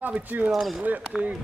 I'll be chewing on his lip too.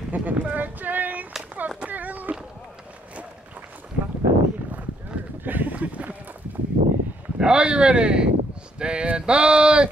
Now you ready? Stand by.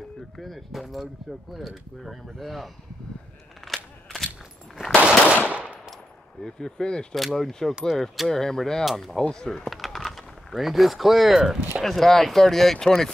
If you're finished, unload and show clear. Clear, hammer down. If you're finished, unload and show clear. If clear, hammer down. Holster. Range is clear. Time 38.25.